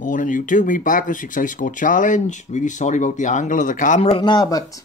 Morning YouTube, me back this week's High Score Challenge. Really sorry about the angle of the camera now, but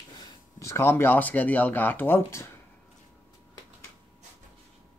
just can't be asked to get the Elgato out.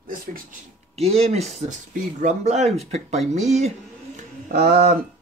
This week's game is the Speed Rumbler, who's picked by me. Um,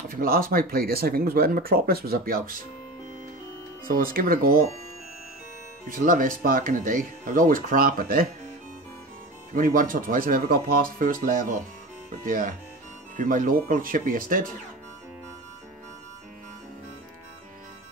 I think the last time I played this, I think it was when Metropolis was up the house. So let's give it a go. Used to love this back in the day. I was always crap at it. Only once or twice I've ever got past first level. But yeah, it's my local chippy estate.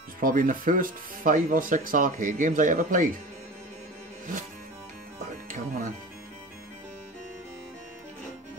It's probably in the first five or six arcade games I ever played. Right, come on.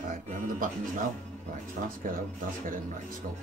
Right, remember the buttons now. Right, let's get out, let's get in, right, let's go.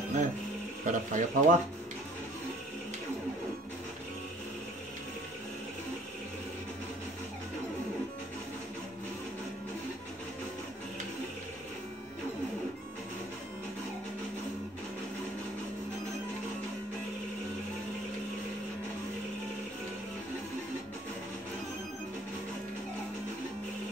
That's a lot now. Better firepower.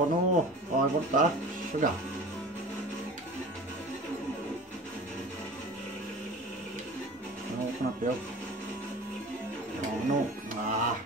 Oh no, oh, I want that sugar. No, open up. Oh no, ah.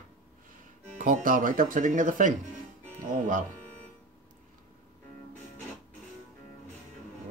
Cocked that right up so I didn't get the thing. Oh well.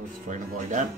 Let's try and avoid that.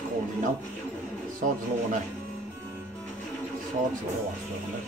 Oh, my daughter's calling me now. Sod's law now. Sod's law, what it is.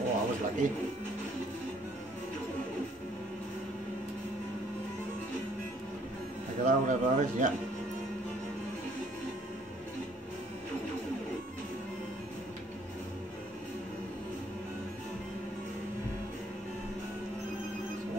Oh, I was lucky. Look at that, whatever that is, yeah.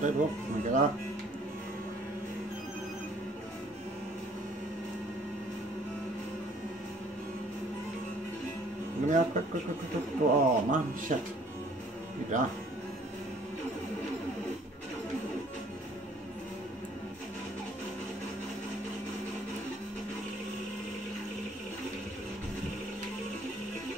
So on it, look, look at that. Give me that, quick, quick, quick, quick, quick. Oh man, shit. Yeah. Yes.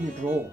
Any draw.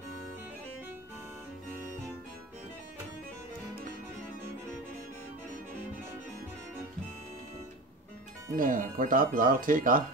Yeah, quite happy with that. I'll take that.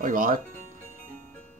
Oh, you. I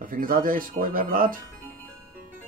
think is that the score you've ever had?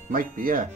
Might be, yeah.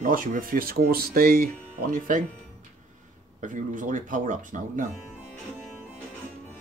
Not sure if your scores stay on your thing. If you lose all your power ups now, no.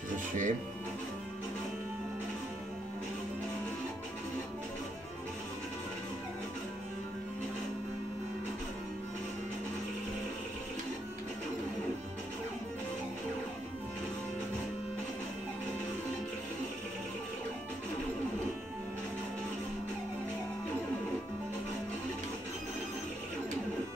Which is a shame.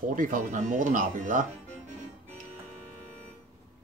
40,000, I'm more than happy with that.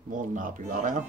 More than happy with that, I am.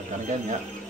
Again, again, yeah.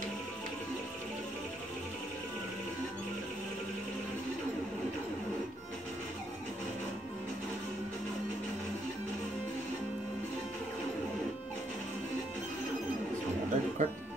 quick.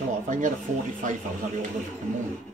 You what, if I can get a 45,000, I'll be over the moon.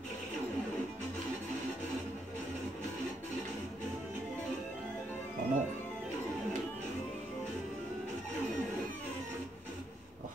Oh no.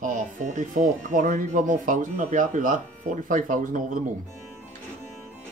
Oh, 44. Come on, I need one more thousand. I'll be happy with that. 45,000 over the moon.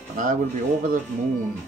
And I will be over the moon.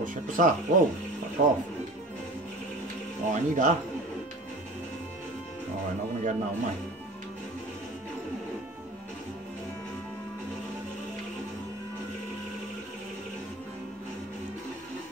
Oh, check this out. Whoa, fuck off. Oh, I need that. Oh, I'm not gonna get now, am I?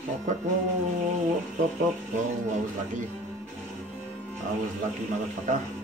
Oh, quick, whoa, whoa, whoa, whoa, whoa, whoa, I was lucky. I was lucky, motherfucker.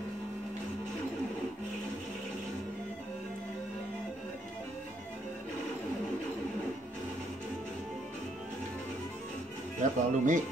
Yep, that'll me.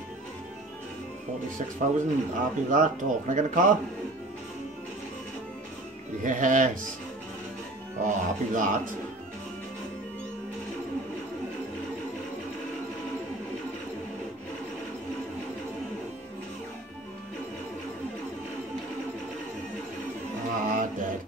46,000, happy with that. Oh, can I get a car? Yes. Oh, happy with that. Ah, dead.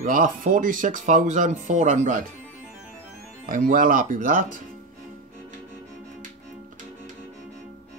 You are 46,400. I'm well happy with that.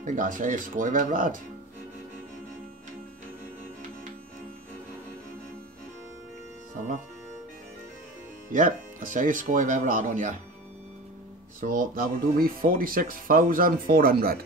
Think that's the score I've ever had. Yep, that's the highest score I've ever had on you. So that will do me 46,400.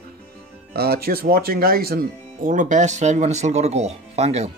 Uh, just watching guys and all the best for everyone still got to go. Thank you.